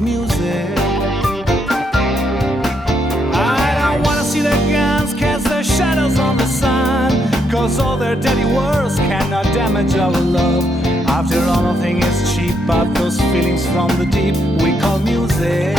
music. I don't wanna see the guns cast their shadows on the sun, cause all their dirty words cannot damage our love. After all, nothing is cheap, but those feelings from the deep we call music.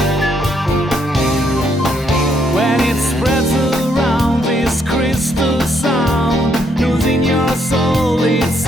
When it spreads around this crystal sound, losing your soul, it's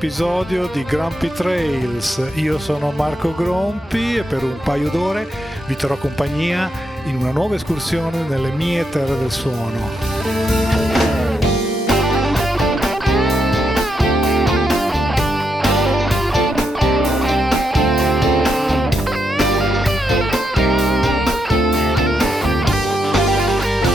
episodio di Grumpy Trails. Io sono Marco Grompi e per un paio d'ore vi terrò compagnia in una nuova escursione nelle mie terre del suono.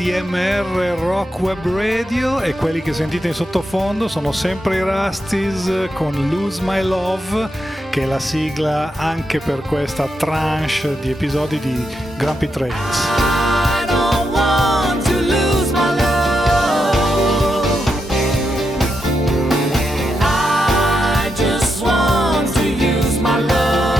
ADMR Rock Web Radio e quelli che sentite in sottofondo sono sempre i Rusties con Lose My Love che è la sigla anche per questa tranche di episodi di Grumpy Trails.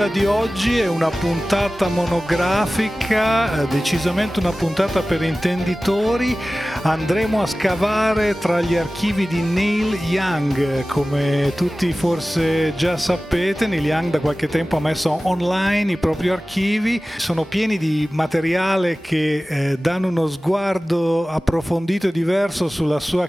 Quella di oggi è una puntata monografica, eh, decisamente una puntata per intenditori. Andremo a scavare tra gli archivi di Neil Young. Come tutti forse già sapete, Neil Young da qualche tempo ha messo online i propri archivi. Sono pieni di materiale che eh, danno uno sguardo approfondito e diverso sulla sua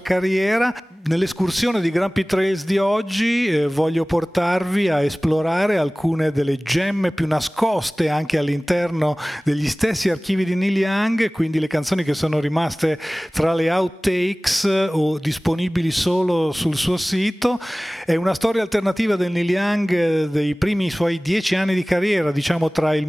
carriera. Nell'escursione di Grumpy Trails di oggi eh, voglio portarvi a esplorare alcune delle gemme più nascoste anche all'interno degli stessi archivi di Neil Young, quindi le canzoni che sono rimaste tra le outtakes eh, o disponibili solo sul suo sito. È una storia alternativa del Neil Young eh, dei primi suoi dieci anni di carriera, diciamo tra il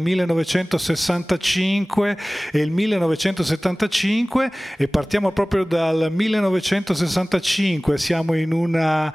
1965 e il 1975 e partiamo proprio dal 1965 siamo in una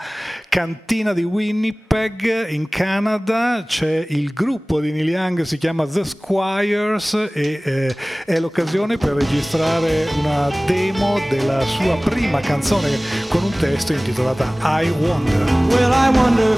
cantina di Winnipeg in Canada, c'è il gruppo di Neil Young, si chiama The Squires e eh, è l'occasione per registrare una demo della sua prima canzone con un testo intitolata I Wonder. Well, I wonder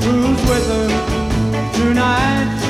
who's with her tonight.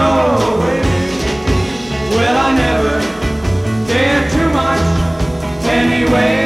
away. Well, I never cared too much anyway.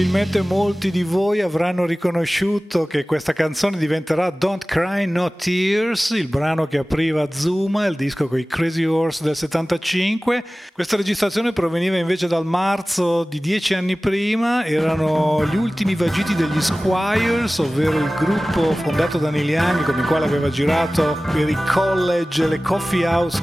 Probabilmente molti di voi avranno riconosciuto che questa canzone diventerà Don't Cry No Tears, il brano che apriva Zuma, il disco con i Crazy Horse del 75. Questa registrazione proveniva invece dal marzo di dieci anni prima, erano gli ultimi vagiti degli Squires, ovvero il gruppo fondato da Neil Young con il quale aveva girato per i college e le coffee house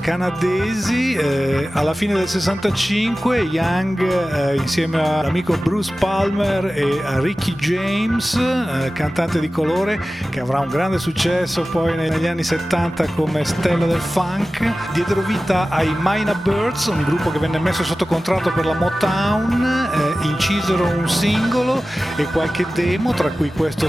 canadesi. Eh, alla fine del 65 Young eh, insieme all'amico Bruce Palmer e a Ricky James, eh, cantante di colore che avrà un grande successo poi negli anni 70 come stella del funk, diedero vita ai Mina Birds, un gruppo che venne messo sotto contratto per la Motown, eh, incisero un singolo e qualche demo, tra cui questo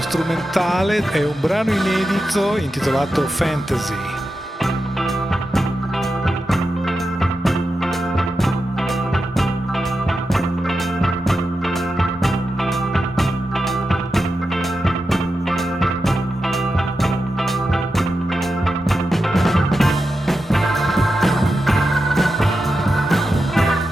strumentale è un brano inedito intitolato Fantasy.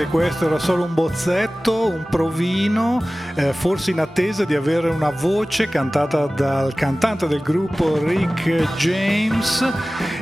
Che questo era solo un bozzetto, un provino, eh, forse in attesa di avere una voce cantata dal cantante del gruppo Rick James.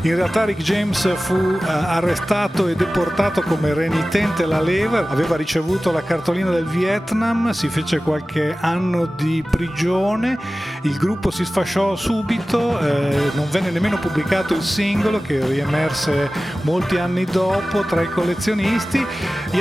In realtà Rick James fu eh, arrestato e deportato come renitente alla leva, aveva ricevuto la cartolina del Vietnam, si fece qualche anno di prigione, il gruppo si sfasciò subito, eh, non venne nemmeno pubblicato il singolo che riemerse molti anni dopo tra i collezionisti.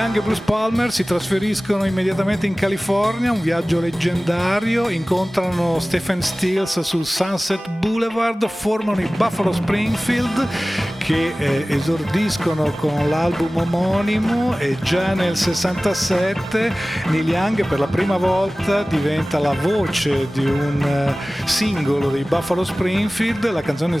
Young e Bruce Palmer si trasferiscono immediatamente in California, un viaggio leggendario, incontrano Stephen Stills sul Sunset Boulevard, formano i Buffalo Springfield che eh, esordiscono con l'album omonimo e già nel 67 Neil Young per la prima volta diventa la voce di un eh, singolo dei Buffalo Springfield, la canzone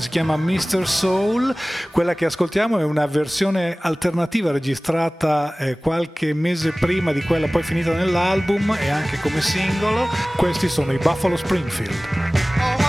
si chiama Mr. Soul, quella che ascoltiamo è una versione alternativa registrata eh, qualche mese prima di quella poi finita nell'album e anche come singolo, questi sono i Buffalo Springfield.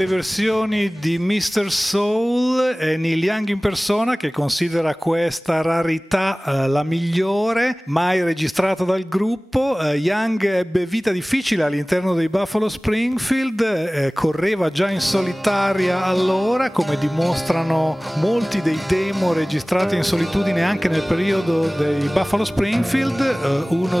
Versioni di Mr. Soul è Neil Young in persona che considera questa rarità eh, la migliore mai registrata dal gruppo. Eh, Young ebbe vita difficile all'interno dei Buffalo Springfield, eh, correva già in solitaria allora, come dimostrano molti dei demo registrati in solitudine anche nel periodo dei Buffalo Springfield. Eh, uno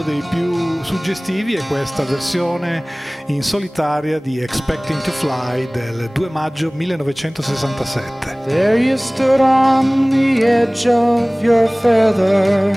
dei più suggestivi è questa versione in solitaria di Expecting to Fly del 2 maggio 1967. There you stood on the edge of your feather,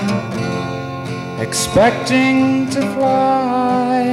expecting to fly.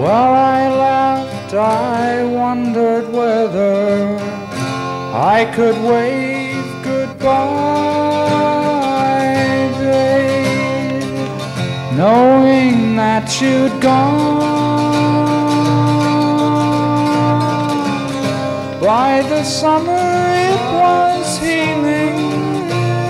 While I laughed, I wondered whether I could wave goodbye, babe, knowing that you'd gone. By the summer it was healing.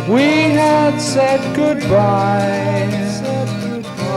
We had said goodbye.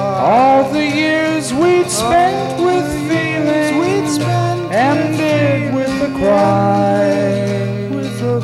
All the years we'd spent with feeling ended with a cry.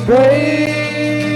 Babe,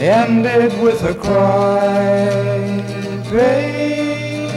ended with a cry. Babe,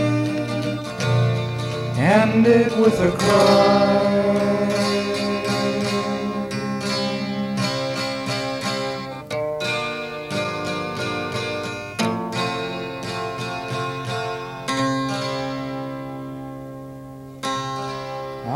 ended with a cry.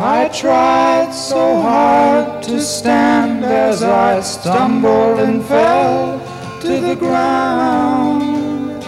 I tried so hard to stand as I stumbled and fell to the ground.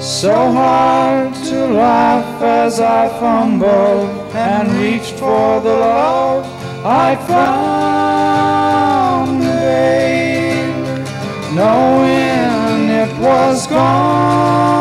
So hard to laugh as I fumbled and reached for the love I found, babe, knowing it was gone.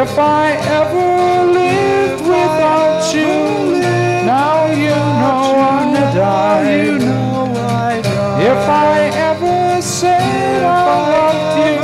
If I ever lived without you, now you know I'm to die. If I ever said I loved you,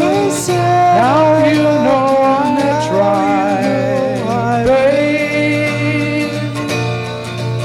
now you know I'm to try. Babe,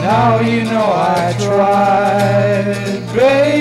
now you know I tried, babe.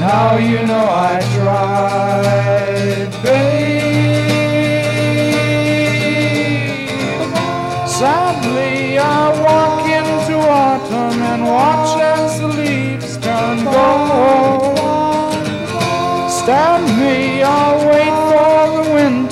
Now you know I tried,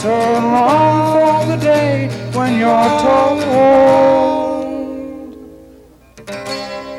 winter long for the day when you're told.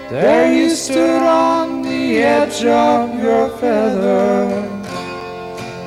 There you stood on the edge of your feather,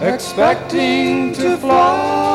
expecting to fly.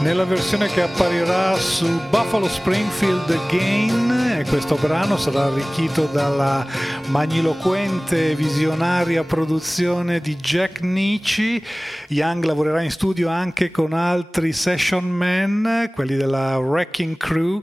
Nella versione che apparirà su Buffalo Springfield Again, questo brano sarà arricchito dalla magniloquente visionaria produzione di Jack Nietzsche. Young lavorerà in studio anche con altri session men, quelli della Wrecking Crew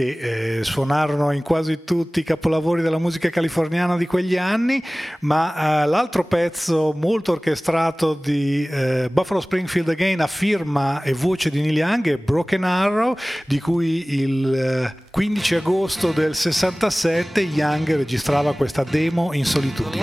che eh, suonarono in quasi tutti i capolavori della musica californiana di quegli anni, ma eh, l'altro pezzo molto orchestrato di eh, Buffalo Springfield Again a firma e voce di Neil Young è Broken Arrow, di cui il 15 agosto del 67 Young registrava questa demo in solitudine.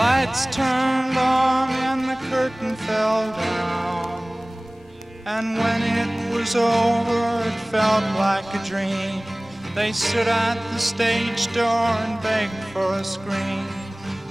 And when it was over, it felt like a dream. They stood at the stage door and begged for a screen.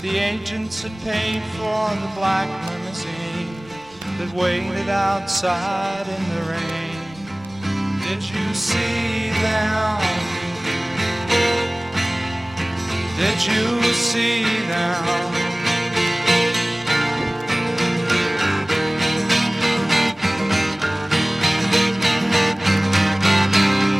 The agents had paid for the black limousine that waited outside in the rain. Did you see them? Did you see them?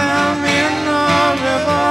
Them in the river?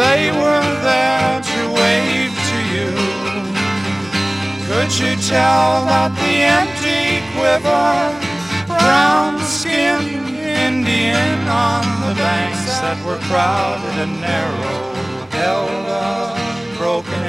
They were there to wave to you. Could you tell that the empty quiver, brown skinned Indian on the banks that were crowded and narrow, held a broken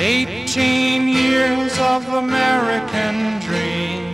Eighteen years of American dream.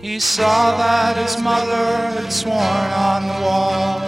He saw that his mother had sworn on the wall.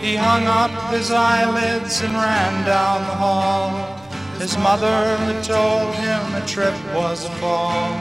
He hung up his eyelids and ran down the hall. His mother had told him a trip was a fall.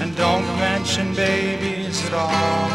And don't mention babies at all.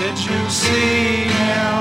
Did you see him?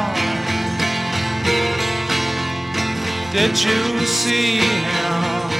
Did you see him?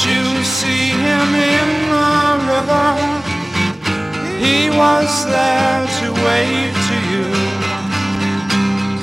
You see him in the river? He was there to wave to you.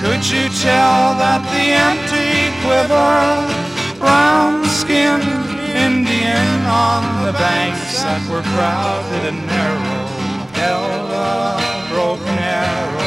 Could you tell that the empty quiver, brown skinned Indian on the banks that were crowded and narrow, held a broken arrow?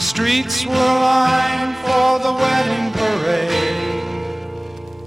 The streets were lined for the wedding parade.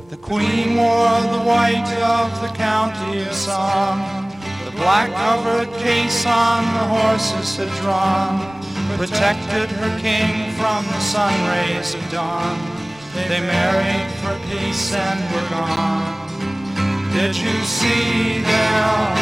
The queen wore the white of the county of song. The black covered case on the horses had drawn protected her king from the sun rays of dawn. They married for peace and were gone. Did you see them?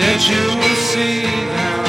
Did you see them?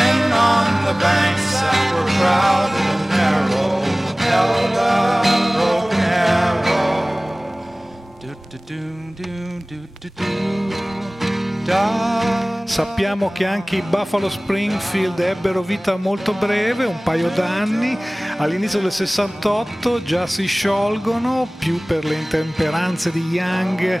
Sappiamo che anche i Buffalo Springfield ebbero vita molto breve, un paio d'anni. All'inizio del 68 già si sciolgono, più per le intemperanze di Young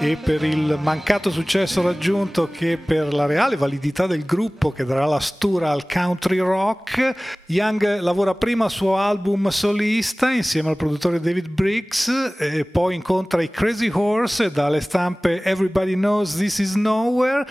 e per il mancato successo raggiunto che per la reale validità del gruppo che darà la stura al country rock. Young lavora prima al suo album solista insieme al produttore David Briggs e poi incontra i Crazy Horse dalle stampe Everybody Knows This Is Nowhere.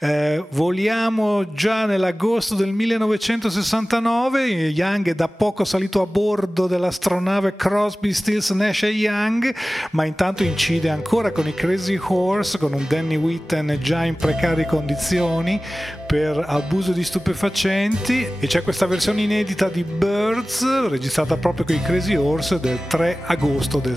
Eh, voliamo già nell'agosto del 1969, Young è da poco salito a bordo dell'astronave Crosby, Stills, Nash Young, ma intanto incide ancora con i Crazy Horse con un Danny Whitten già in precarie condizioni per abuso di stupefacenti e c'è questa versione inedita di Birds registrata proprio con i Crazy Horse del 3 agosto del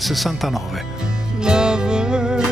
69. Lover,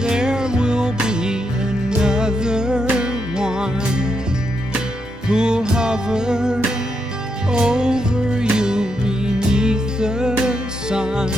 there will be another one who'll hover over you beneath the sun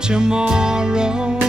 tomorrow.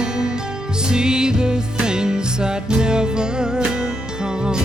See the things that never come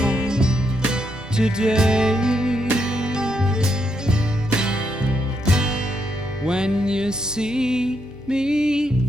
today. When you see me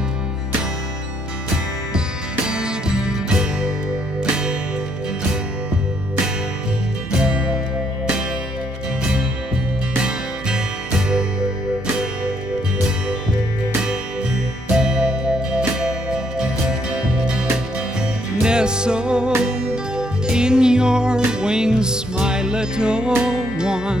little one,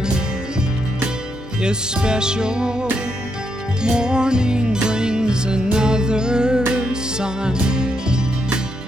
is special. Morning brings another sun.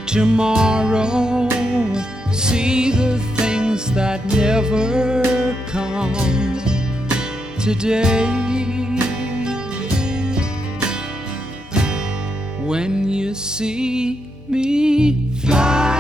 Tomorrow, see the things that never come today. When you see me fly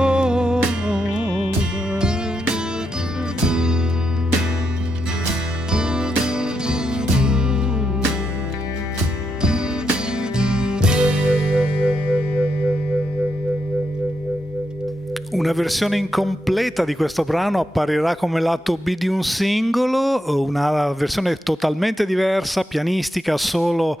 versione incompleta di questo brano apparirà come lato B di un singolo, una versione totalmente diversa, pianistica, solo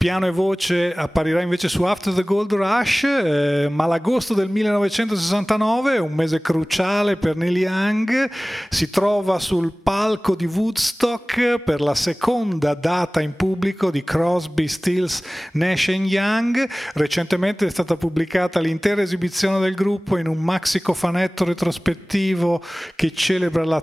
piano e voce apparirà invece su After the Gold Rush, eh, ma l'agosto del 1969, un mese cruciale per Neil Young, si trova sul palco di Woodstock per la seconda data in pubblico di Crosby, Stills, Nash Young. Recentemente è stata pubblicata l'intera esibizione del gruppo in un maxi cofanetto retrospettivo che celebra la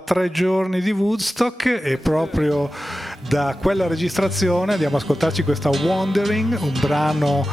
tre giorni di Woodstock e proprio da quella registrazione andiamo ad ascoltarci questa Wandering, un brano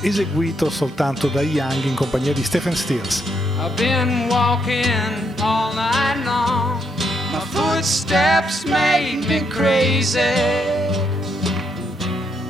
eseguito soltanto da Young in compagnia di Stephen Stills. I've been walking all night long. My footsteps made me crazy.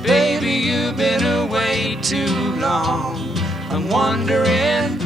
Baby, you've been away too long. I'm wondering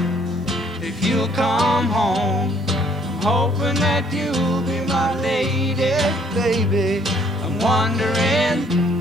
if you'll come home. I'm hoping that you'll be my lady, baby. I'm wondering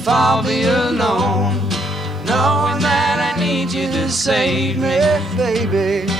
if I'll be alone. Knowing that I need you to save me, baby.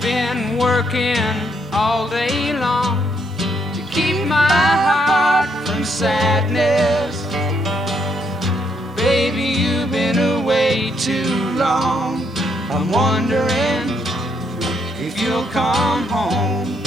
Been working all day long to keep my heart from sadness. Baby, you've been away too long. I'm wondering if you'll come home.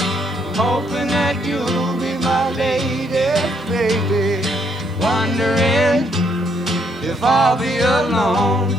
Hoping that you'll be my lady, baby. Wondering if I'll be alone.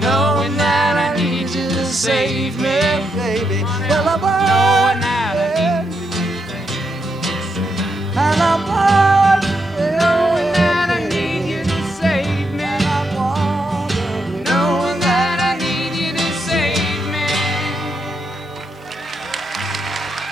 Knowing that I need you to save me, baby. Well, I'm knowing that I need you. And I'm wondering,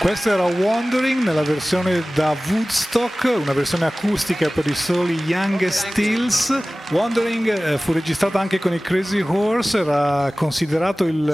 Questo era Wandering nella versione da Woodstock, una versione acustica per i soli Young Stills. Wandering eh, fu registrata anche con i Crazy Horse, era considerato il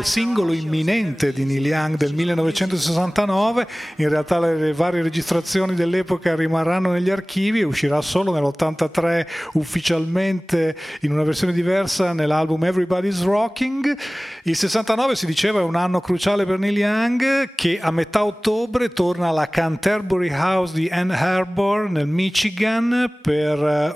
eh, singolo imminente di Neil Young del 1969. In realtà le varie registrazioni dell'epoca rimarranno negli archivi e uscirà solo nell'83 ufficialmente in una versione diversa nell'album Everybody's Rocking. Il 69 si diceva è un anno cruciale per Neil Young che a metà ottobre torna alla Canterbury House di Ann Arbor nel Michigan per eh,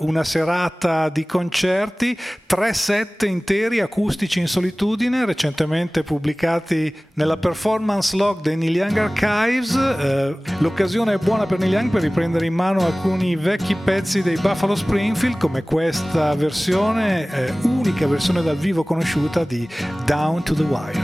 una serata di concerti, tre set interi acustici in solitudine, recentemente pubblicati nella performance log dei Neil Young Archives. Eh, l'occasione è buona per Neil Young per riprendere in mano alcuni vecchi pezzi dei Buffalo Springfield, come questa versione, eh, unica versione dal vivo conosciuta di Down to the Wire.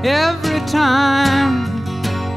Every time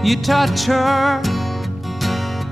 you touch her,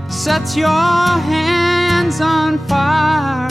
sets your hands on fire.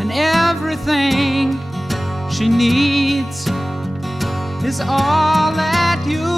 And everything she needs is all that you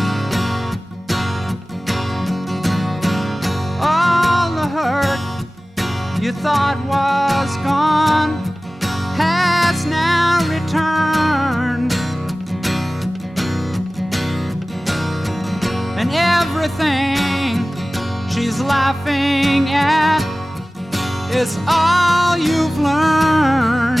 laughing is all you've learned.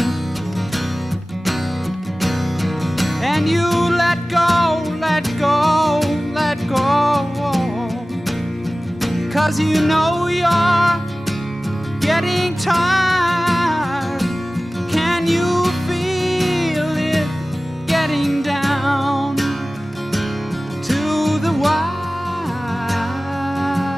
And you let go, let go, let go. Cause you know you're getting tired.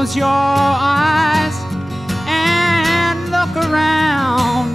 Close your eyes and look around.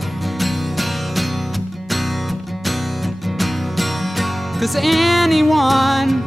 Cause anyone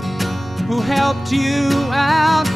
who helped you out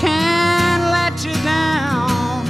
can let you down.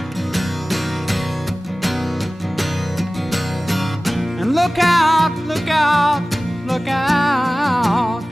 And look out, look out, look out.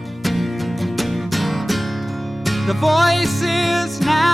The voice is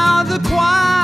now the choir.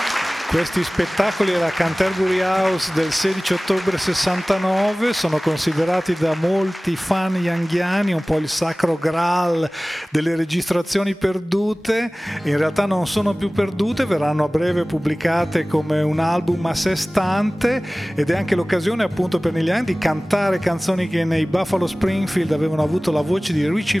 Questi spettacoli alla Canterbury House del 16 ottobre 69 sono considerati da molti fan younghiani un po' il sacro graal delle registrazioni perdute. In realtà non sono più perdute, verranno a breve pubblicate come un album a sé stante ed è anche l'occasione appunto per negli anni di cantare canzoni che nei Buffalo Springfield avevano avuto la voce di Richie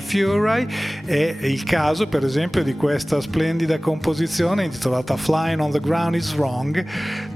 Furay. È il caso per esempio di questa splendida composizione intitolata Flying on the Ground is Wrong,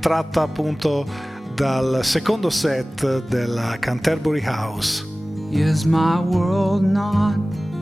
tratta appunto dal secondo set della Canterbury House. Is my world not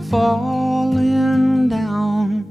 falling down?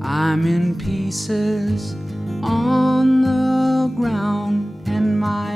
I'm in pieces on the ground, and my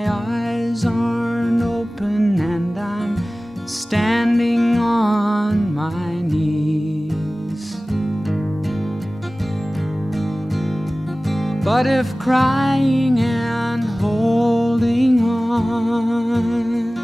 But if crying and holding on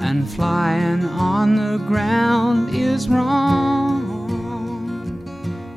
and flying on the ground is wrong,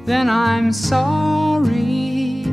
then I'm sorry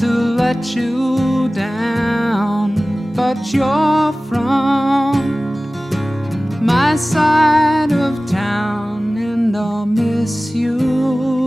to let you down. But you're from my side of town, and I'll miss you.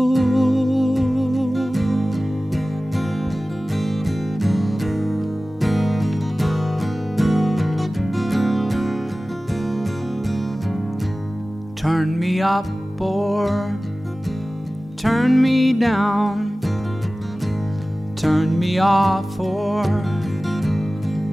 Up or turn me down. Turn me off or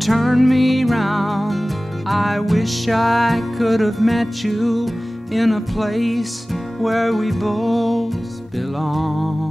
turn me round. I wish I could have met you in a place where we both belong.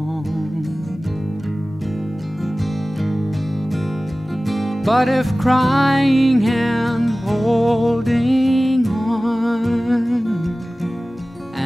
But if crying and holding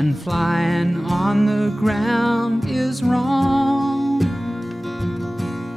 and flying on the ground is wrong,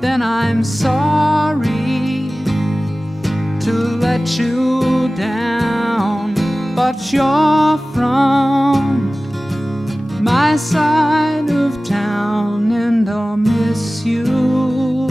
then I'm sorry to let you down. But you're from my side of town, and I'll miss you.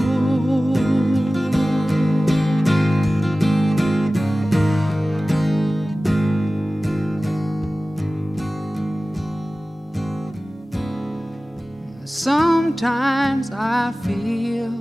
Sometimes I feel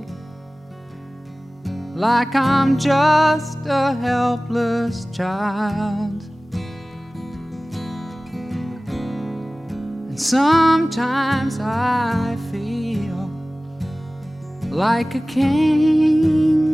like I'm just a helpless child. And sometimes I feel like a king.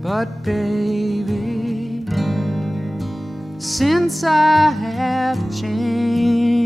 But, baby, since I have changed,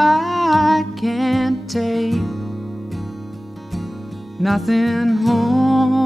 I can't take nothing home.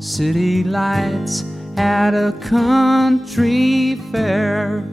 City lights at a country fair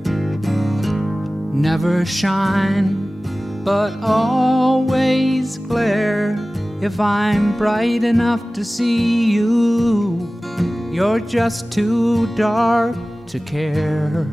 never shine, but always glare. If I'm bright enough to see you, you're just too dark to care.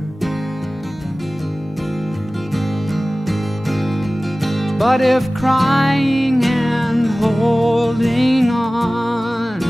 But if crying and holding on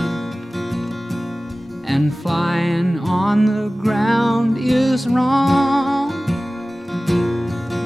and flying on the ground is wrong,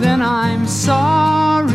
then I'm sorry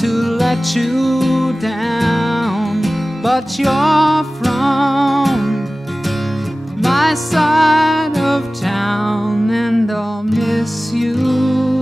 to let you down. But you're from my side of town, and I'll miss you.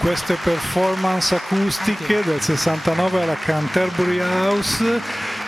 Queste performance acustiche del 69 alla Canterbury House,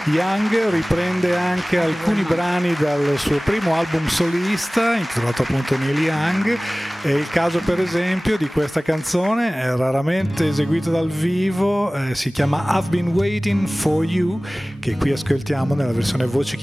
Young riprende anche alcuni brani dal suo primo album solista, intitolato appunto Neil Young. È il caso, per esempio, di questa canzone, è raramente eseguita dal vivo, eh, si chiama I've Been Waiting for You, che qui ascoltiamo nella versione voce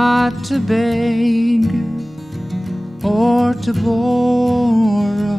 not to beg or to borrow.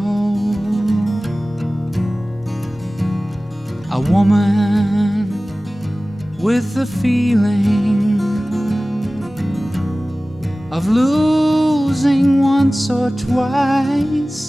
A woman with a feeling of losing once or twice.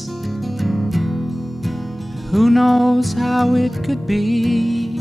Who knows how it could be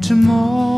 tomorrow?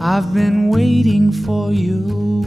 I've been waiting for you.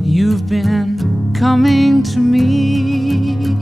You've been coming to me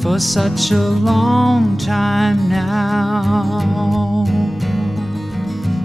for such a long time now.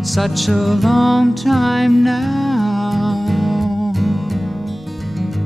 Such a long time now.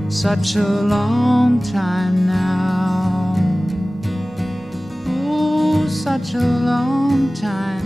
Such a long time now. Oh, such a long time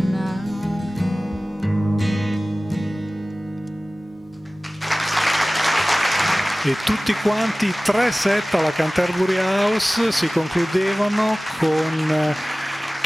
E tutti quanti tre set alla Canterbury House si concludevano con eh,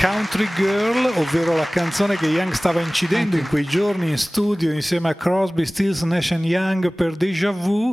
Country Girl, ovvero la canzone che Young stava incidendo in quei giorni in studio insieme a Crosby, Stills, Nash Young per Deja Vu,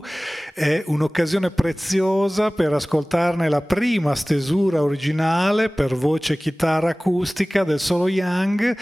è un'occasione preziosa per ascoltarne la prima stesura originale per voce e chitarra acustica del solo Young.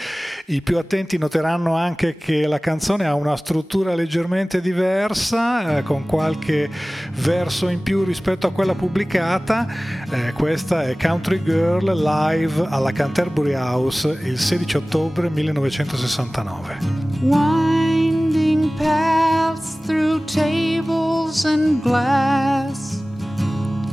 I più attenti noteranno anche che la canzone ha una struttura leggermente diversa, eh, con qualche verso in più rispetto a quella pubblicata. Eh, questa è Country Girl live alla Canterbury House il 16 ottobre 1969. Winding paths through tables and glass.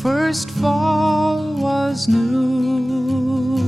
First fall was new.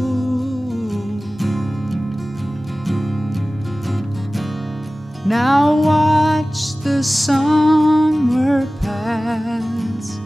Now watch the summer pass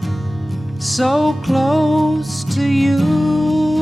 so close to you.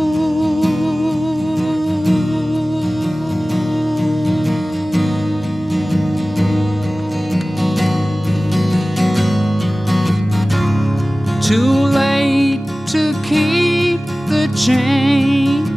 Too late to keep the change,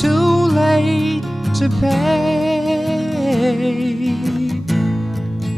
too late to pay.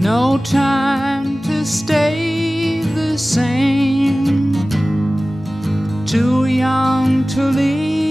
No time to stay the same, too young to leave.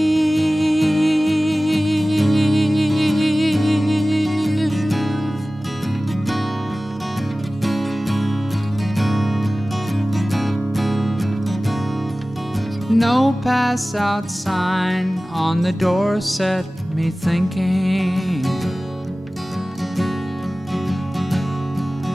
No pass out sign on the door set me thinking.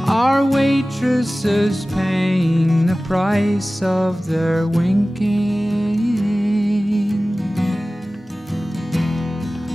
Our waitresses paying the price of their winking.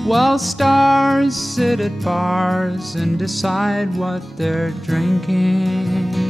While stars sit at bars and decide what they're drinking.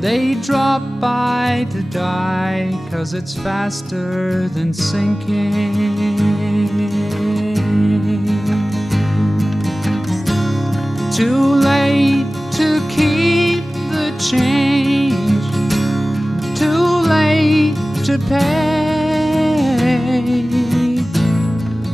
They drop by to die, cause it's faster than sinking. Too late to keep the change, too late to pay.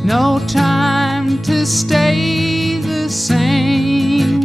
No time to stay the same,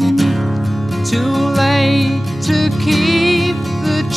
too late to keep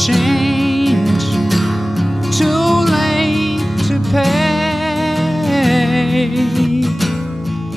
change, too late to pay.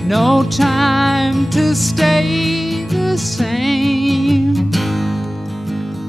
No time to stay the same.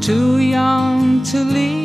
Too young to leave.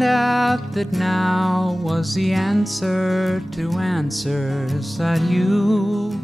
Find out that now was the answer to answers that you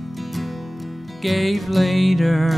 gave later.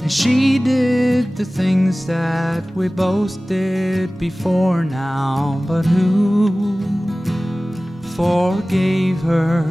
And she did the things that we both did before now, but who forgave her?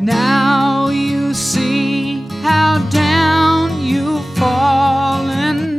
Now you see how down you've fallen.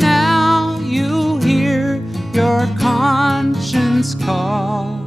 Your conscience call.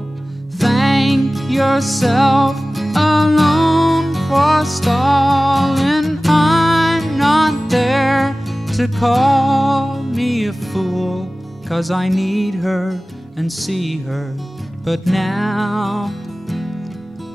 Thank yourself alone for stalling. I'm not there to call me a fool, cause I need her and see her. But now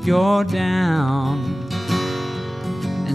you're down.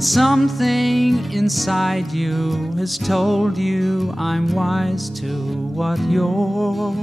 Something inside you has told you I'm wise to what you're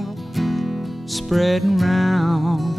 spreading round.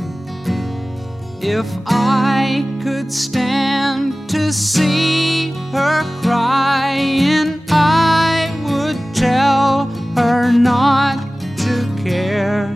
If I could stand to see her crying, I would tell her not to care.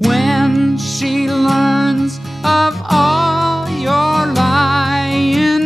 When she learns of all your lying,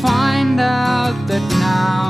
find out that now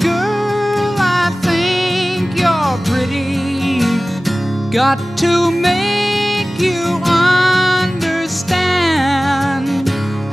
girl, I think you're pretty. Got to make you understand.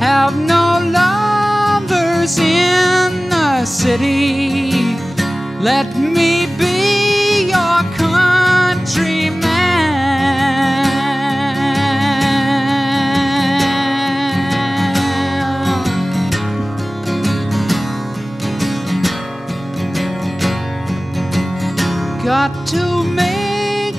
Have no lovers in the city. Let me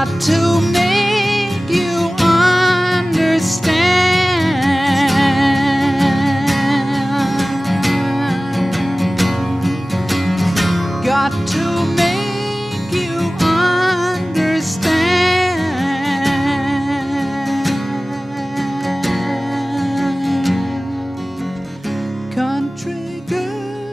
not too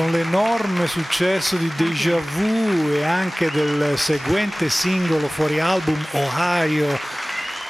con l'enorme successo di Deja Vu e anche del seguente singolo fuori album Ohio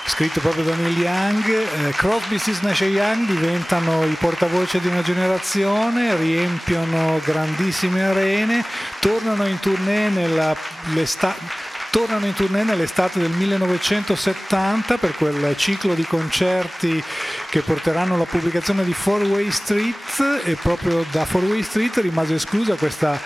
scritto proprio da Neil Young. Eh, Crosby, Stills, Nash Young diventano i portavoce di una generazione, riempiono grandissime arene, tornano in tournée nell'estate tornano in tournée nell'estate del 1970 per quel ciclo di concerti che porteranno alla pubblicazione di Four Way Street e proprio da Four Way Street rimase esclusa questa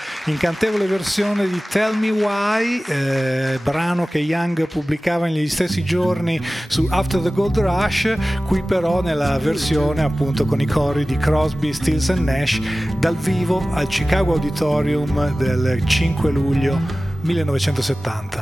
incantevole versione di Tell Me Why, eh, brano che Young pubblicava negli stessi giorni su After the Gold Rush, qui però nella versione appunto con i cori di Crosby, Stills and Nash dal vivo al Chicago Auditorium del 5 luglio 1970.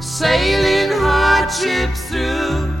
Sailing hardships through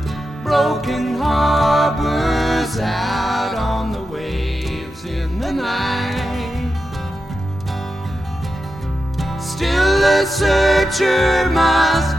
broken harbors out on the waves in the night. Still the searcher must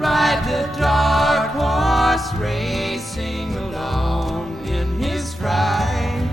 ride the dark horse racing along in his fright.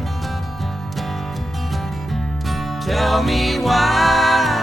Tell me why.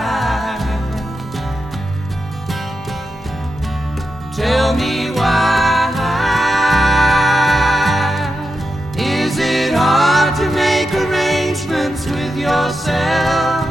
Tell me why. Is it hard to make arrangements with yourself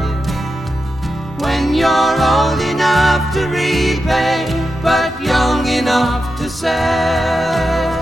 when you're old enough to repay but young enough to sell?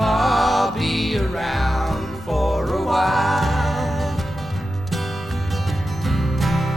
I'll be around for a while.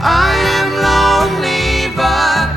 I am lonely, but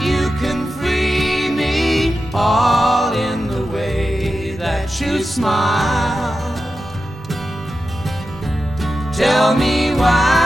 you can free me. All in the way that you smile. Tell me why.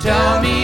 Tell me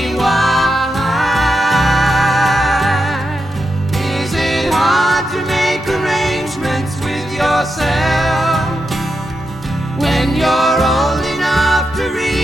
you're old enough to repay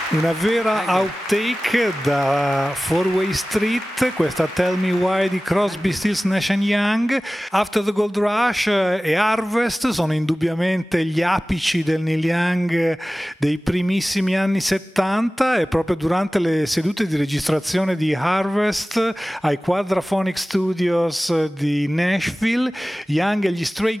Una vera outtake da Four Way Street, questa Tell Me Why di Crosby, Stills, Nash Young. After the Gold Rush e Harvest sono indubbiamente gli apici del Neil Young dei primissimi anni 70 e proprio durante le sedute di registrazione di Harvest ai Quadraphonic Studios di Nashville, Young e gli Stray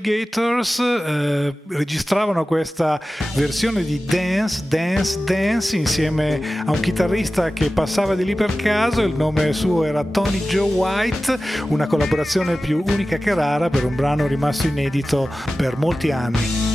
Gators eh, registravano questa versione di Dance, Dance, Dance insieme a un chitarrista che passava di lì per caso, il nome suo era Tony Joe White, una collaborazione più unica che rara per un brano rimasto inedito per molti anni.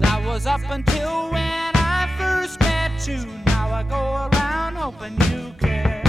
That was up until when I first met you. Now I go around hoping you care.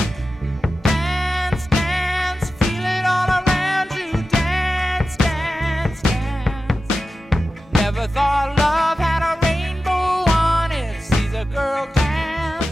Love had a rainbow on it. See the girl dance.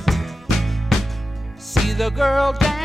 See the girl dance.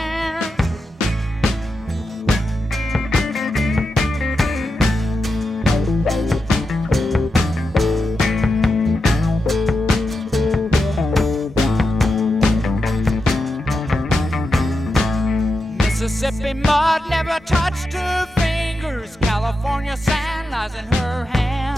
Mississippi mud never touched her fingers. California sand lies in her hand.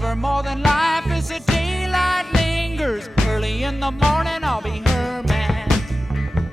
Love love more than life as the daylight lingers. Early in the morning, I'll be her man.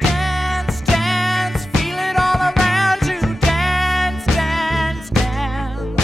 Dance, dance, feel it all around you. Dance, dance, dance.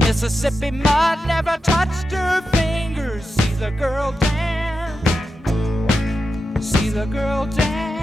Mississippi mud never touched her fingers. See the girl dance. See the girl. Dance,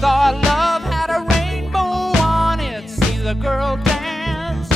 thought love had a rainbow on it. See the girl dance.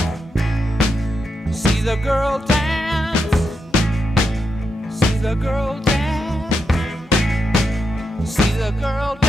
See the girl dance. See the girl dance. See the girl dance.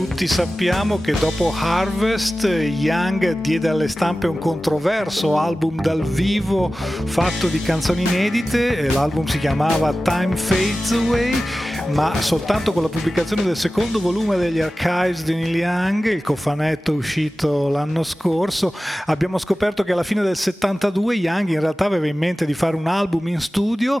Tutti sappiamo che dopo Harvest Young diede alle stampe un controverso album dal vivo fatto di canzoni inedite, l'album si chiamava Time Fades Away, ma soltanto con la pubblicazione del secondo volume degli Archives di Neil Young, il cofanetto uscito l'anno scorso, abbiamo scoperto che alla fine del 72 Young in realtà aveva in mente di fare un album in studio,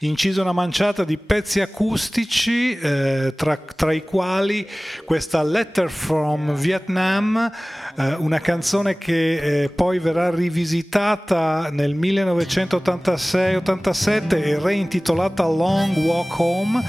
inciso una manciata di pezzi acustici, eh, tra, tra i quali questa Letter from Vietnam, eh, una canzone che eh, poi verrà rivisitata nel 1986-87 e reintitolata Long Walk Home,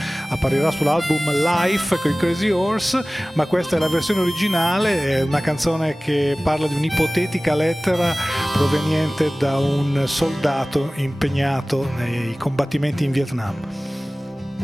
apparirà sull'album Life con i Crazy Horse, ma questa è la versione originale, è una canzone che parla di un'ipotetica lettera proveniente da un soldato impegnato nei combattimenti in Vietnam.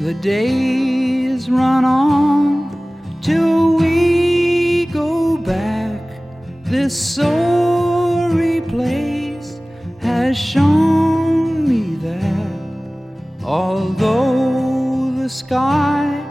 The days run on till we go back. This sorry place has shown me that although the sky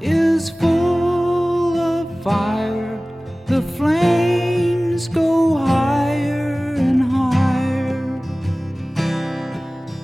is full of fire, the flames go higher and higher.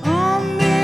America,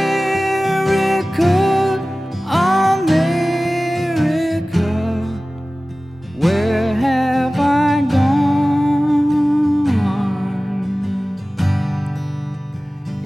America, where have I gone?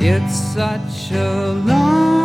It's such a long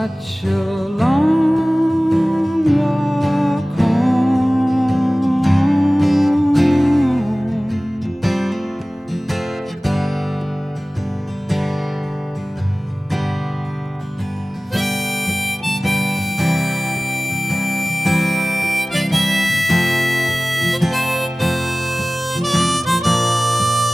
such a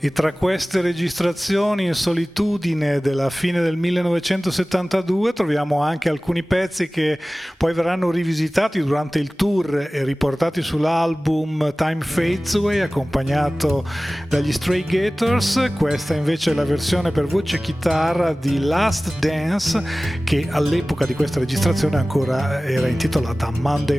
E tra queste registrazioni in solitudine della fine del 1972 troviamo anche alcuni pezzi che poi verranno rivisitati durante il tour e riportati sull'album Time Fades Away accompagnato dagli Stray Gators. Questa invece è la versione per voce e chitarra di Last Dance che all'epoca di questa registrazione ancora era intitolata Monday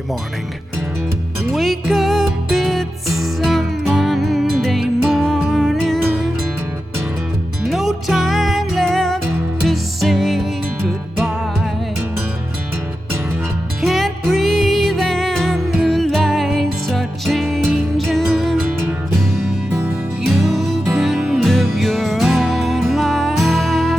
Morning.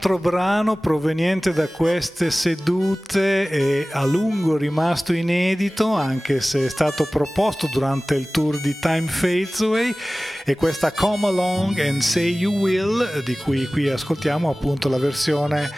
Altro brano proveniente da queste sedute e a lungo rimasto inedito, anche se è stato proposto durante il tour di Time Fades Away, è questa Come Along and Say You Will, di cui qui ascoltiamo appunto la versione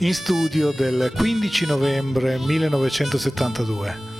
in studio del 15 novembre 1972.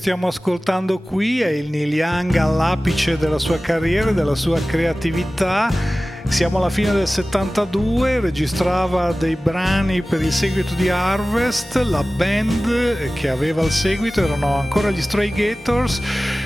Stiamo ascoltando qui è il Neil Young all'apice della sua carriera della sua creatività Siamo alla fine del 72, registrava dei brani per il seguito di Harvest, la band che aveva il seguito erano ancora gli Stray Gators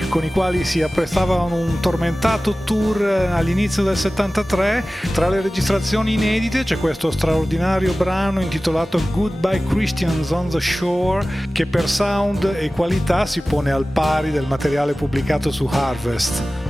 con i quali si apprestavano un tormentato tour all'inizio del 73. Tra le registrazioni inedite c'è questo straordinario brano intitolato Goodbye Christians on the Shore che per sound e qualità si pone al pari del materiale pubblicato su Harvest.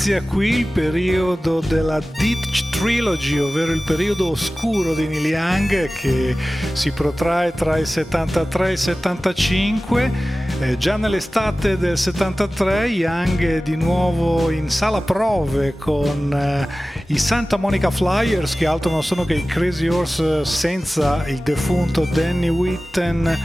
Inizia qui il periodo della Ditch Trilogy, ovvero il periodo oscuro di Neil Young che si protrae tra il 73 e il 75 Eh, già nell'estate del 73 Young è di nuovo in sala prove con eh, i Santa Monica Flyers che altro non sono che i Crazy Horse senza il defunto Danny Whitten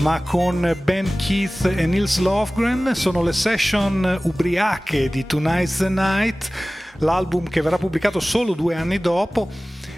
ma con Ben Keith e Nils Lofgren. Sono le session ubriache di Tonight's the Night, l'album che verrà pubblicato solo due anni dopo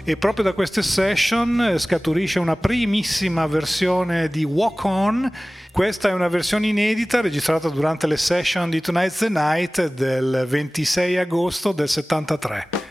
e proprio da queste session scaturisce una primissima versione di Walk On. Questa è una versione inedita registrata durante le session di Tonight's the Night del 26 agosto del 73.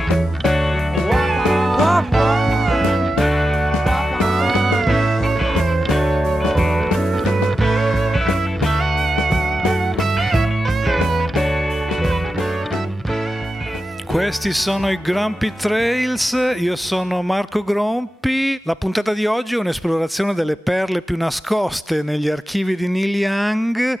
Questi sono i Grumpy Trails, io sono Marco Grompi. La puntata di oggi è un'esplorazione delle perle più nascoste negli archivi di Neil Young.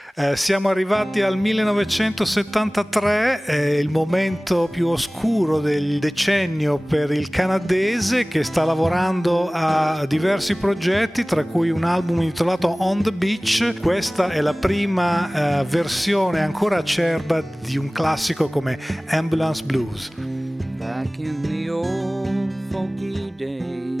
Eh, siamo arrivati al 1973, è il momento più oscuro del decennio per il canadese che sta lavorando a diversi progetti, tra cui un album intitolato On the Beach. Questa è la prima eh, versione ancora acerba di un classico come Ambulance Blues. Back in the old folky days,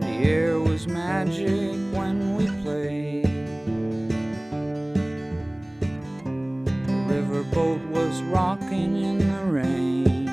the air was magic boat was rocking in the rain.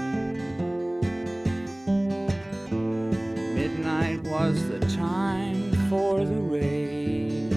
Midnight was the time for the rain.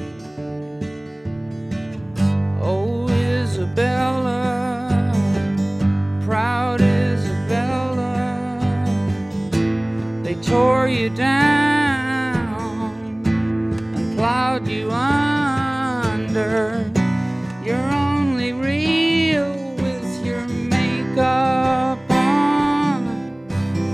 Oh, Isabella, proud Isabella, they tore you down and plowed you under.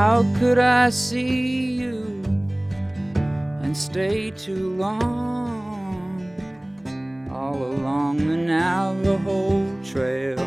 How could I see you and stay too long all along the Navajo Trail?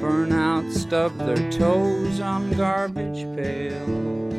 Burnout stubbed their toes on garbage pails.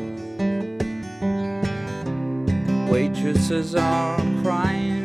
Waitresses are crying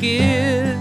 The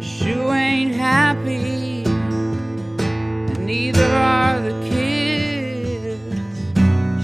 shoe ain't happy, and neither are the kids.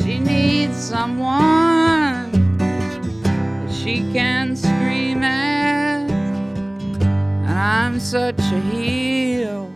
She needs someone that she can scream at, and I'm such a heel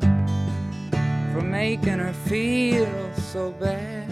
for making her feel so bad.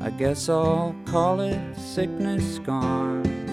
I guess I'll call it sickness gone.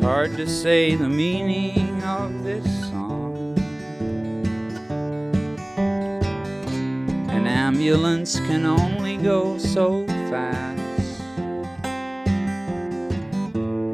It's hard to say the meaning of this song. An ambulance can only go so fast.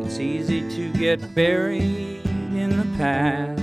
It's easy to get buried in the past.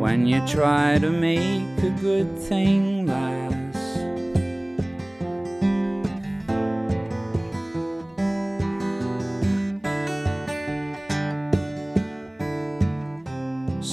when you try to make a good thing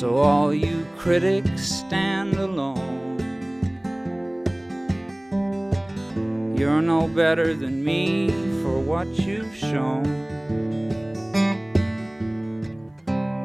So, all you critics stand alone. You're no better than me for what you've shown.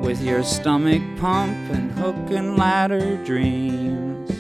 with your stomach pump and hook and ladder dreams.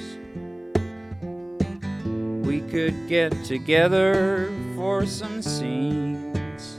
We could get together for some scenes.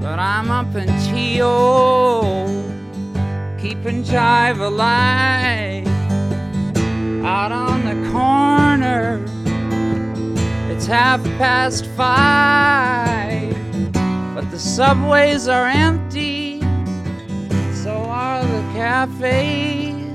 But I'm up in T.O. keeping jive alive out on the corner. It's half past five but the subways are empty, so are the cafes,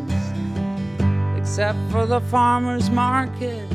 except for the farmer's market.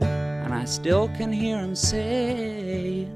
And I still can hear him say,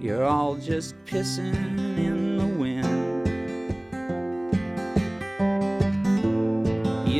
You're all just pissing in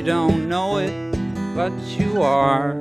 don't know it, but you are.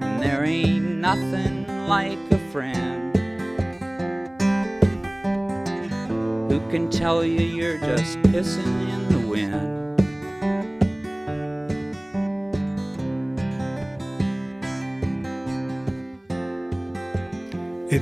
And there ain't nothing like a friend who can tell you you're just pissing in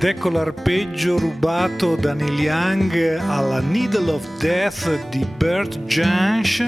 Ed ecco l'arpeggio rubato da Neil Young alla Needle of Death di Bert Jansch,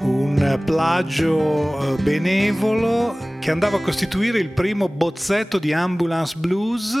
un plagio eh, benevolo che andava a costituire il primo bozzetto di Ambulance Blues.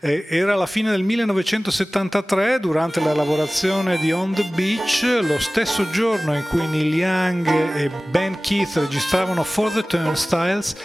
Era la fine del 1973, durante la lavorazione di On the Beach, lo stesso giorno in cui Neil Young e Ben Keith registravano For the Turnstiles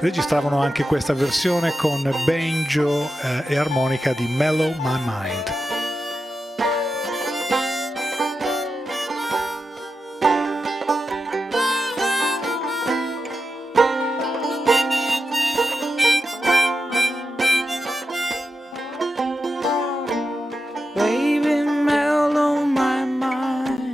registravano anche questa versione con banjo eh, e armonica di Mellow My Mind.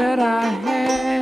that I had.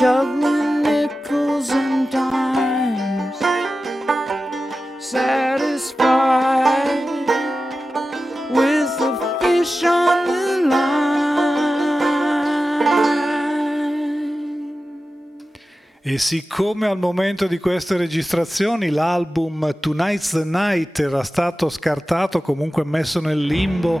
E siccome al momento di queste registrazioni l'album Tonight's the Night era stato scartato, comunque messo nel limbo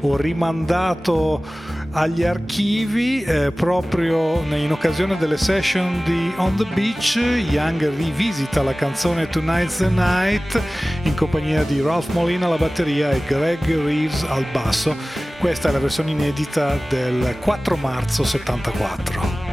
o rimandato agli archivi, eh, proprio in occasione delle session di On the Beach, Young rivisita la canzone Tonight's the Night in compagnia di Ralph Molina alla batteria e Greg Reeves al basso. Questa è la versione inedita del 4 marzo 74.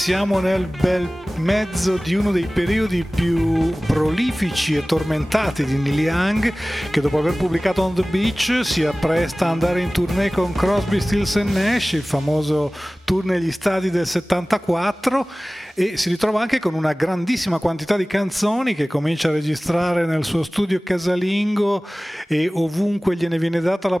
Siamo nel bel mezzo di uno dei periodi più prolifici e tormentati di Neil Young, che dopo aver pubblicato On the Beach si appresta ad andare in tournée con Crosby, Stills Nash, il famoso tour negli stadi del 74 e si ritrova anche con una grandissima quantità di canzoni che comincia a registrare nel suo studio casalingo e ovunque gliene viene data la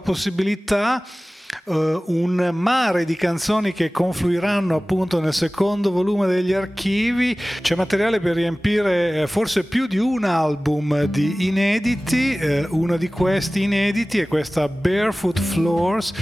possibilità uh, un mare di canzoni che confluiranno appunto nel secondo volume degli archivi. C'è materiale per riempire eh, forse più di un album di inediti. Eh, uno di questi inediti è questa Barefoot Floors,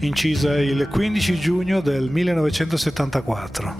incisa il 15 giugno del 1974.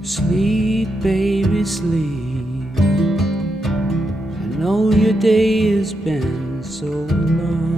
Sleep, baby, sleep. I know your day has been so long.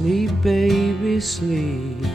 Sleep, baby, sleep.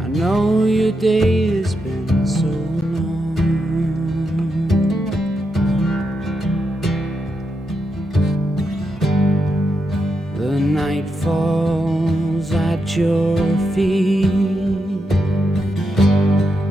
I know your day has been so long. The night falls at your feet.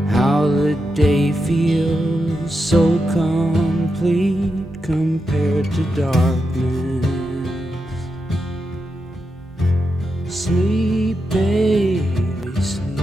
How the day feels so complete compared to darkness. Sleep, baby, sleep.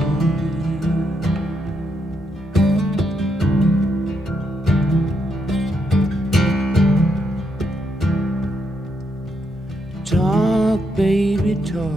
Talk, baby, talk.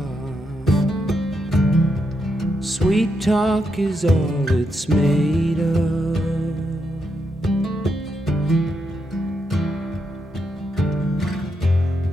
Sweet talk is all it's made of.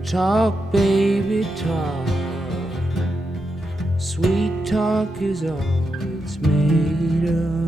Talk, baby, talk. Sweet talk is all it's made of.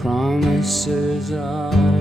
Promises of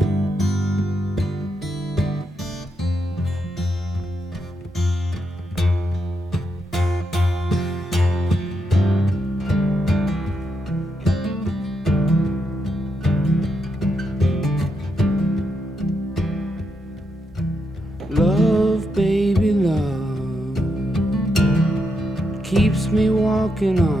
walking on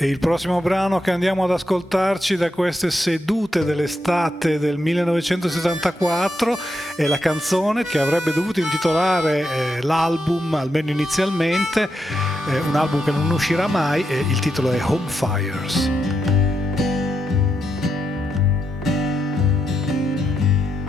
E il prossimo brano che andiamo ad ascoltarci da queste sedute dell'estate del 1974 è la canzone che avrebbe dovuto intitolare eh, l'album, almeno inizialmente, eh, un album che non uscirà mai e il titolo è Home Fires.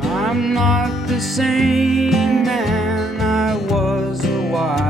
I'm not the same man I was a while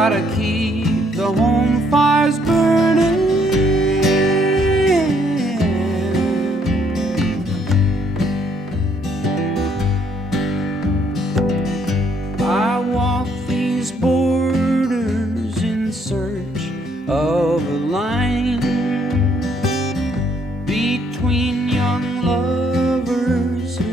para que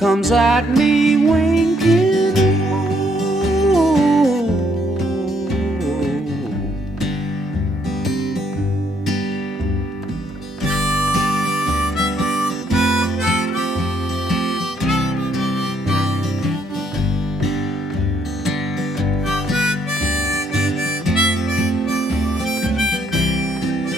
comes at me winking.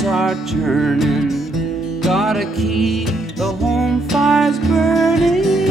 Wheels are turning. Gotta keep the home fires burning.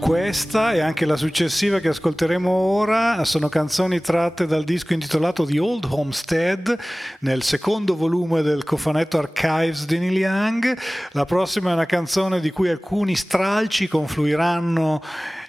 Questa e anche la successiva che ascolteremo ora sono canzoni tratte dal disco intitolato The Old Homestead nel secondo volume del cofanetto Archives di Neil Young. La prossima è una canzone di cui alcuni stralci confluiranno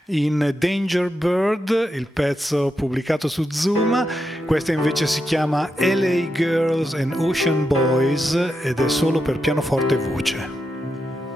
in Danger Bird, il pezzo pubblicato su Zuma. Questa invece si chiama LA Girls and Ocean Boys ed è solo per pianoforte e voce.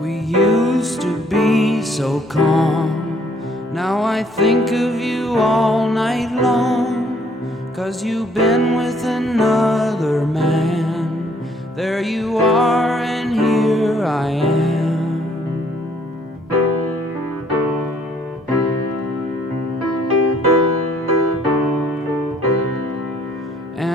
We used to be so calm. Now I think of you all night long. Cause you've been with another man. There you are, and here I am.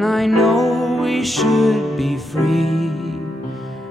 And I know we should be free.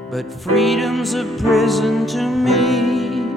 But freedom's a prison to me,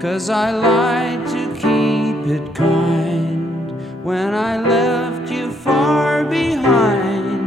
cause I lied to keep it kind when I left you far behind,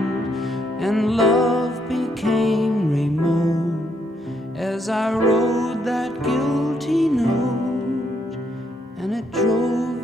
and love became remote as I wrote that guilty note, and it drove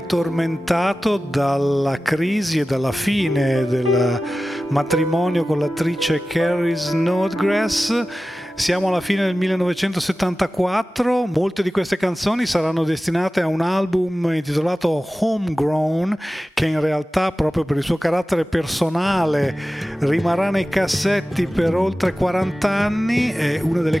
Tormentato dalla crisi e dalla fine del matrimonio con l'attrice Carrie Snodgrass siamo alla fine del 1974, molte di queste canzoni saranno destinate a un album intitolato Homegrown che in realtà proprio per il suo carattere personale rimarrà nei cassetti per oltre 40 anni e una delle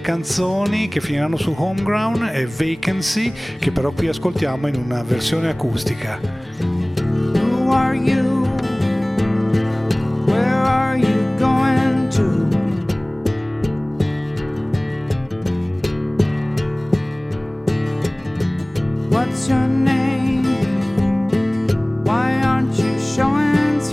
canzoni che finiranno su Homegrown è Vacancy che però qui ascoltiamo in una versione acustica. What's your name?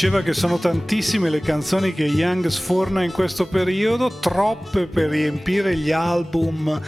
Diceva che sono tantissime le canzoni che Young sforna in questo periodo, troppe per riempire gli album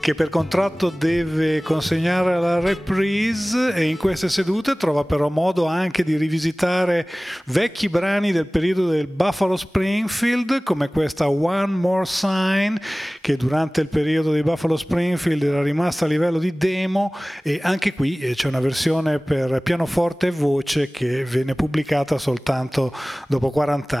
che per contratto deve consegnare alla reprise e in queste sedute trova però modo anche di rivisitare vecchi brani del periodo del Buffalo Springfield come questa One More Sign che durante il periodo di Buffalo Springfield era rimasta a livello di demo e anche qui eh, c'è una versione per pianoforte e voce che venne pubblicata soltanto dopo 40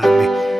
anni.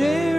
share.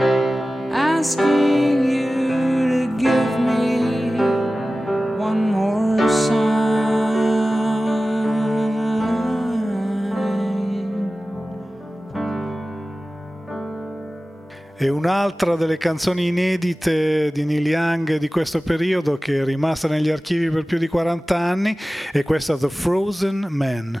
Un'altra delle canzoni inedite di Neil Young di questo periodo che è rimasta negli archivi per più di 40 anni è questa The Frozen Man.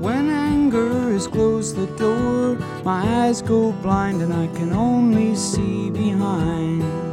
When anger has closed the door, my eyes go blind and I can only see behind.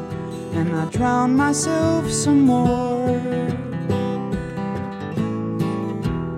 And I drown myself some more.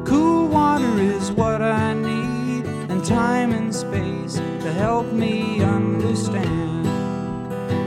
Cool water is what I need, and time and space to help me understand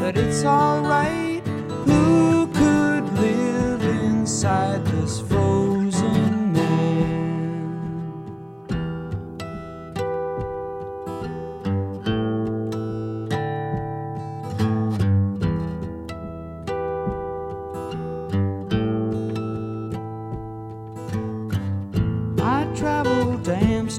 that it's alright.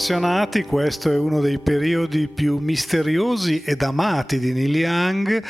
Appassionati questo è uno dei periodi più misteriosi ed amati di Neil Young.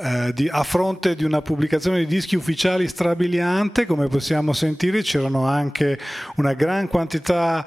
eh, di- a fronte di una pubblicazione di dischi ufficiali strabiliante, come possiamo sentire, c'erano anche una gran quantità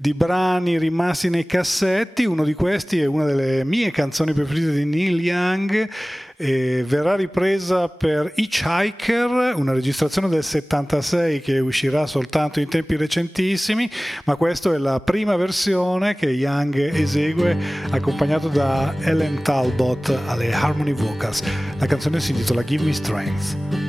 di brani rimasti nei cassetti. Uno di questi è una delle mie canzoni preferite di Neil Young. verrà ripresa per Hitchhiker, una registrazione del 76 che uscirà soltanto in tempi recentissimi, ma questa è la prima versione che Young esegue accompagnato da Ellen Talbot alle harmony vocals. La canzone si intitola Give Me Strength.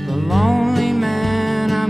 The lonely man I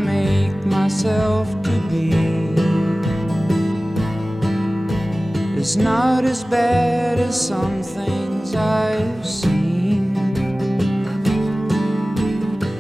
myself to be is not as bad as some things I've seen.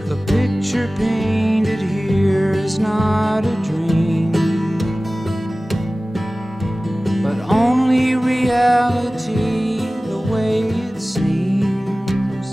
The picture painted here is not a dream, but only reality the way it seems.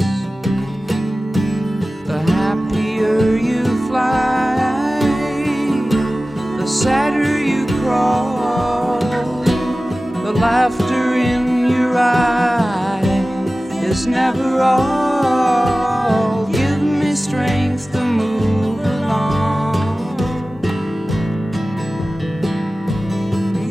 The happier you fly, the sadder you crawl. Laughter in your eye is never all. Give me strength to move along.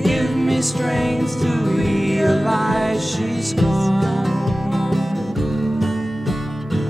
Give me strength to realize she's gone.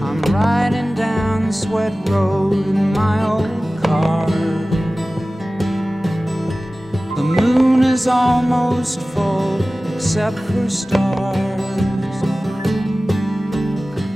I'm riding down the Sweat Road in my old car. The moon is almost full, except for stars.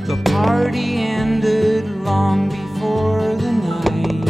The party ended long before the night.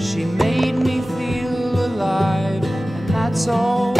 She made me feel alive, and that's alright.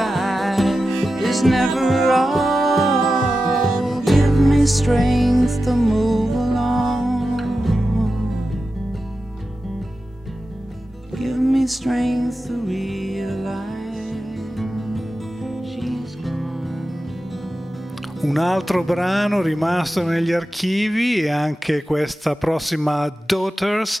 Altro brano rimasto negli archivi e anche questa prossima Daughters,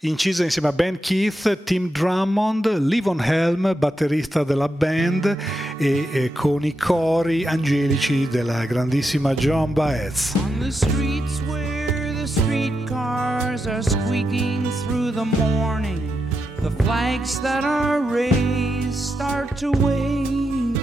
incisa insieme a Ben Keith, Tim Drummond, Livon Helm, batterista della band, e, e con i cori angelici della grandissima John Baez. On the streets where the streetcars are squeaking through the morning, the flags that are raised start to wave.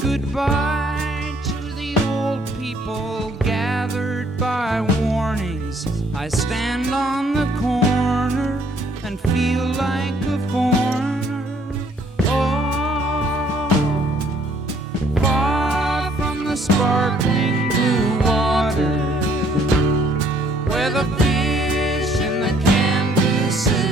Goodbye people gathered by warnings. I stand on the corner and feel like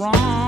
wrong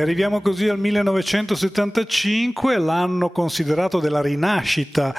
Arriviamo così al 1975, l'anno considerato della rinascita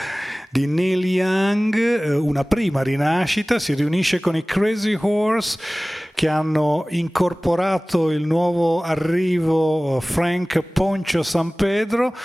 di Neil Young, eh, una prima rinascita, si riunisce con i Crazy Horse che hanno incorporato il nuovo arrivo eh, Frank Poncio San Pedro.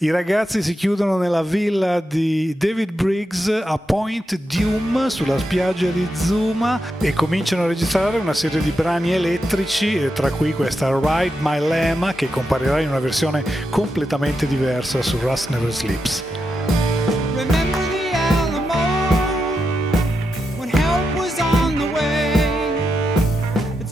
I ragazzi si chiudono nella villa di David Briggs a Point Dume sulla spiaggia di Zuma e cominciano a registrare una serie di brani elettrici, eh, tra cui questa Ride My Lama che comparirà in una versione completamente diversa su Rust Never Sleeps.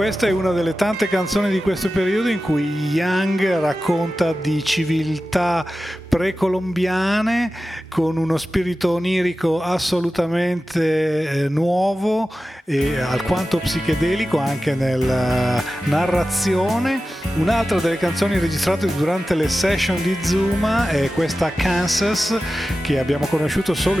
Questa è una delle tante canzoni di questo periodo in cui Young racconta di civiltà precolombiane con uno spirito onirico assolutamente eh, nuovo e alquanto psichedelico anche nella narrazione. Un'altra delle canzoni registrate durante le session di Zuma è questa Kansas che abbiamo conosciuto solo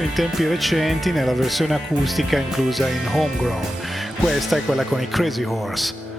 in tempi recenti nella versione acustica inclusa in Homegrown. Questa è quella con i Crazy Horse.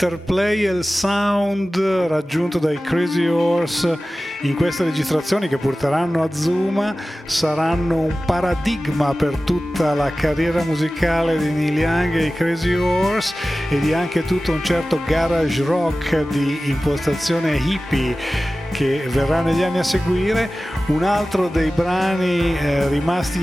L'interplay e il sound raggiunto dai Crazy Horse in queste registrazioni che porteranno a Zuma saranno un paradigma per tutta la carriera musicale di Neil Young e i Crazy Horse e di anche tutto un certo garage rock di impostazione hippie che verrà negli anni a seguire, un altro dei brani eh, rimasti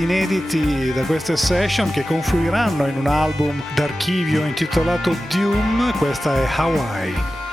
inediti da queste session che confluiranno in un album d'archivio intitolato Doom, questa è Hawaii.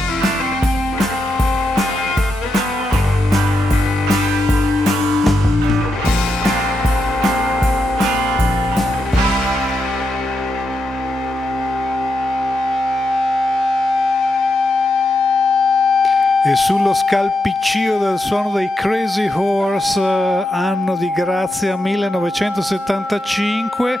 Sullo scalpiccio del suono dei Crazy Horse, eh, anno di grazia 1975,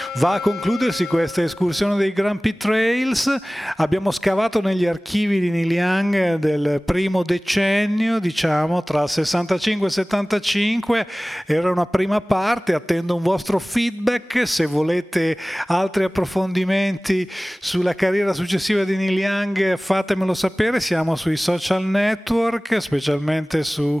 va a concludersi questa escursione dei Grumpy Trails. Abbiamo scavato negli archivi di Neil Young del primo decennio, diciamo tra 65 e 75, era una prima parte, attendo un vostro feedback, se volete altri approfondimenti sulla carriera successiva di Neil Young fatemelo sapere, siamo sui social network, specialmente su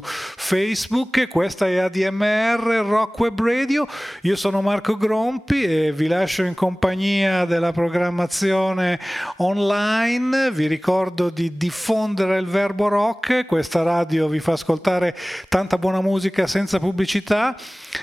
Facebook. Questa è ADMR Rock Web Radio. Io sono Marco Grompi e vi lascio in compagnia della programmazione online. Vi ricordo di diffondere il verbo rock. Questa radio vi fa ascoltare tanta buona musica senza pubblicità.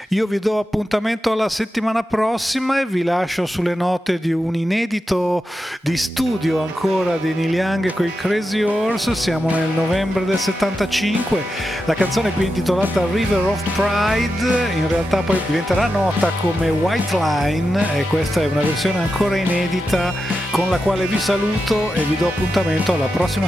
Io vi do appuntamento alla settimana prossima e vi lascio sulle note di un inedito di studio ancora di Neil Young con i Crazy Horse. Siamo nel novembre del 75. La canzone qui intitolata River of Pride in realtà poi diventerà nota come White Line e questa è una versione ancora inedita con la quale vi saluto e vi do appuntamento alla prossima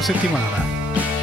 settimana.